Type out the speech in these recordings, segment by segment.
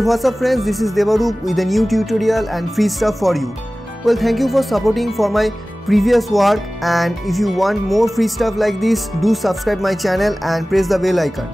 Hey what's up friends this is Debrup with a new tutorial and free stuff for you. Well thank you for supporting for my previous work and if you want more free stuff like this do subscribe my channel and press the bell icon.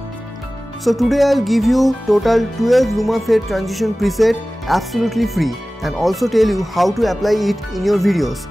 So today I'll give you total 12 LumaFade transition preset absolutely free and also tell you how to apply it in your videos.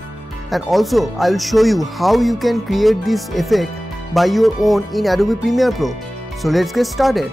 And also I'll show you how you can create this effect by your own in Adobe Premiere Pro. So let's get started.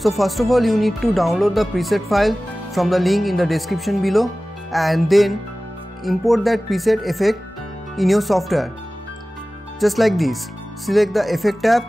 So first of all you need to download the preset file from the link in the description below and then import that preset effect in your software. Just like this. Select the effect tab,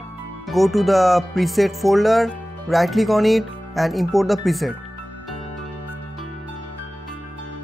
go to the preset folder, right click on it and import the preset.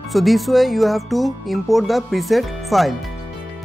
So this way you have to import the preset file.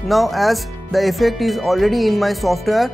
Now as the effect is already in my software,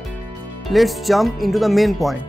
let's jump into the main point.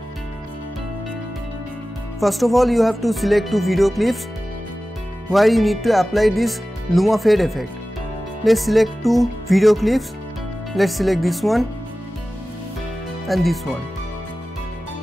First of all you have to select two video clips where you need to apply this Luma fade effect. Let's select two video clips. Let's select this one and this one.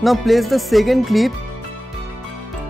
Now place the second clip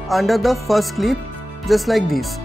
under the first clip just like this.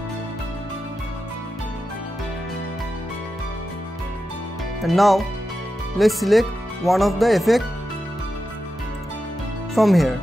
And now let's select one of the effect from here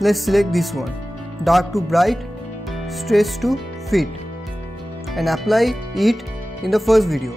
let's select this one. Dark to bright stretch to fit. And apply it in the first video.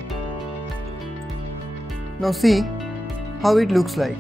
Now see how it looks like.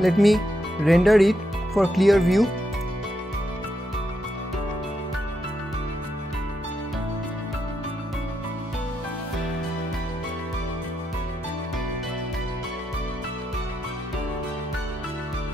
Let me render it for clear view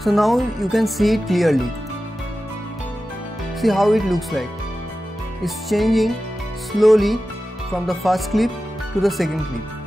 So now you can see it clearly. See how it looks like. It's changing slowly from the first clip to the second clip.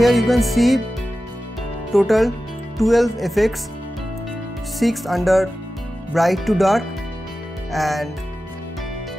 Here you can see total 12 effects 6 under bright to dark and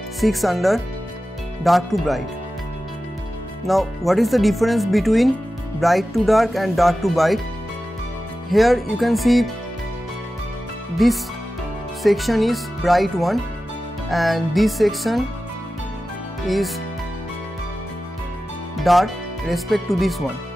6 under dark to bright. Now what is the difference between bright to dark and dark to bright? Here you can see this section is bright one and this section is dark respect to this one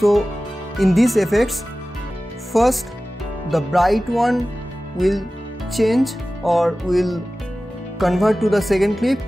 so in these effects first the bright one will change or will convert to the second clip.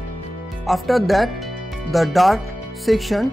After that the dark section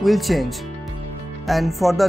will change. And for the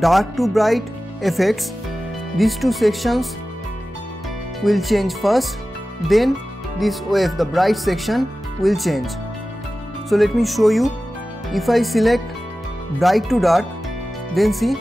dark to bright effects these two sections will change first then this wave the bright section will change. So let me show you. If I select bright to dark then see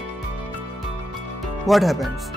what happens.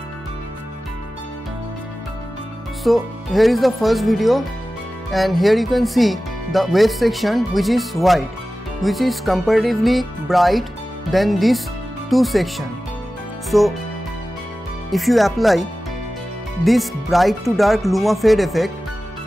So here is the first video and here you can see the wave section which is white which is comparatively bright than this two section. So if you apply this bright to dark luma fade effect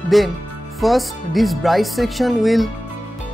then first this bright section will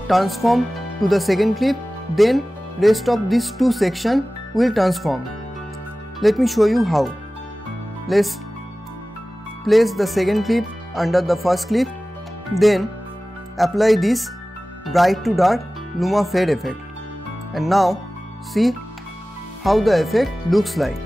transform to the second clip then rest of this two section will transform. Let me show you how. Let's place the second clip under the first clip then apply this bright to dark luma fade effect and now see how the effect looks like.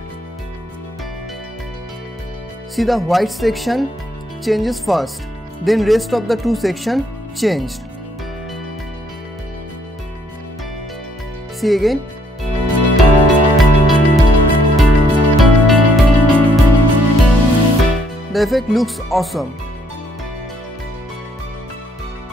See the white section changes first then rest of the two section changed See again. The effect looks awesome.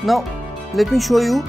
Now let me show you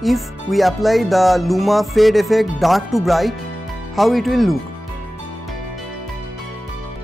if we apply the Luma fade effect dark to bright how it will look.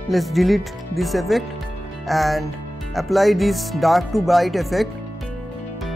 Let's delete this effect and apply this dark to bright effect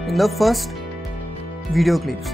in the first video clips.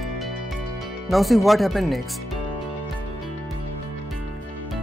Now see what happened next.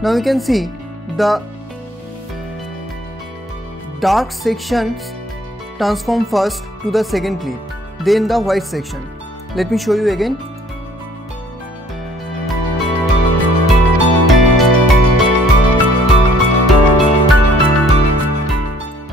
Now you can see the dark sections transform first to the second clip then the white section. Let me show you again.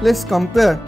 Let's compare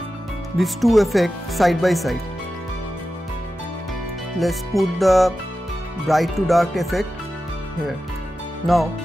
these two effects side by side. Let's put the bright to dark effect here. Now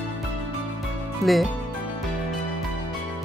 play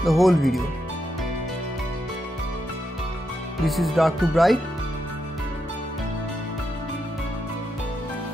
the whole video this is dark to bright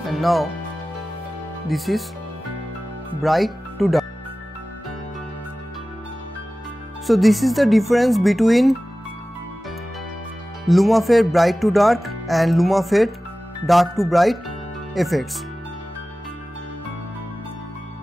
and now this is bright to dark so this is the difference between LumaFade bright to dark and LumaFade dark to bright effects.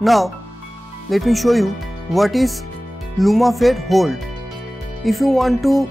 Now let me show you what is LumaFade hold. If you want to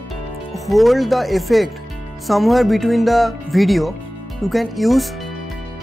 hold the effect somewhere between the video you can use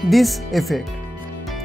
this effect.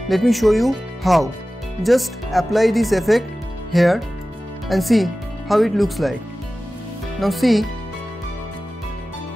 Let me show you how. Just apply this effect here and see how it looks like. Now see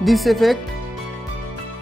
this effect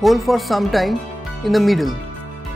hold for some time in the middle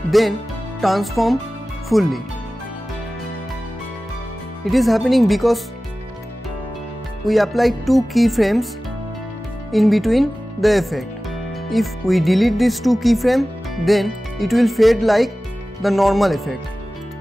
then transform fully. It is happening because we apply two keyframes in between the effect. If we delete these two keyframe then it will fade like the normal effect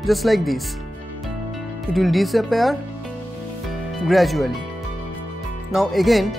just like this. It will disappear gradually. Now again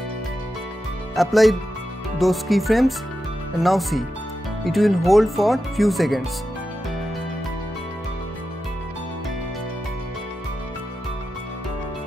apply those keyframes and now see it will hold for few seconds.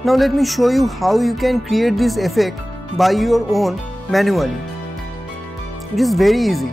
Now let me show you how you can create this effect by your own manually. It is very easy.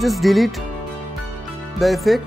Just delete the effect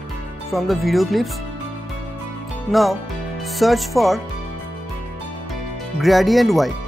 from the video clips. Now search for gradient wipe.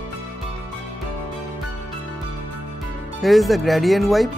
Here is the gradient wipe.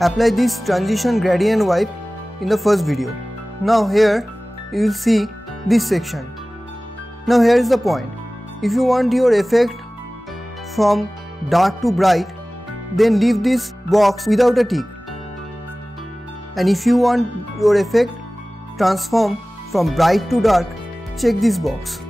Apply this transition gradient wipe in the first video. Now here you will see this section. Now here is the point. If you want your effect from dark to bright then leave this box without a tick. And if you want your effect transform from bright to dark check this box.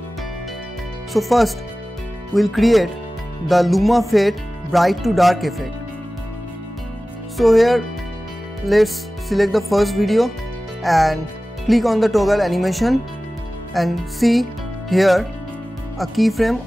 So first we'll create the Luma Fade bright to dark effect. So here let's select the first video and click on the toggle animation and see here a keyframe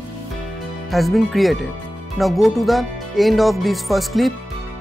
has been created. Now go to the end of this first clip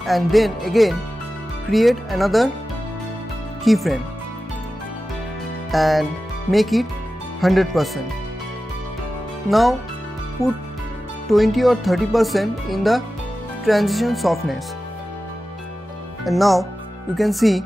and then again create another keyframe and make it 100%. Now put 20 or 30% in the transition softness and now you can see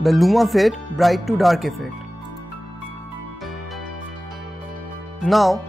the LumaFade bright to dark effect. Now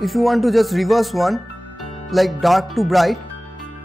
if you want to just reverse one like dark to bright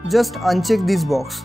just uncheck this box.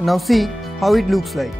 Now see how it looks like.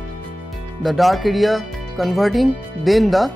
The dark area converting then the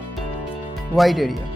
white area.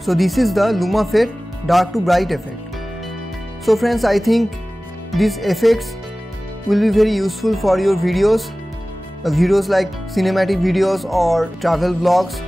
So this is the luma LumaFade dark to bright effect. So friends I think these effects will be very useful for your videos, uh, videos like cinematic videos or travel vlogs.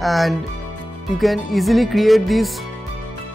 And you can easily create this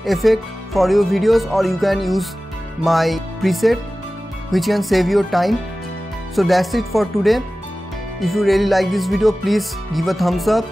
effect for your videos or you can use my preset which can save your time. So that's it for today. If you really like this video please give a thumbs up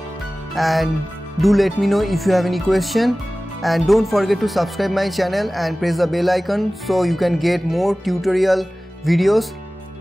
and do let me know if you have any question and don't forget to subscribe my channel and press the bell icon so you can get more tutorial videos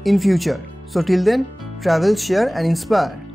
in future so till then travel share and inspire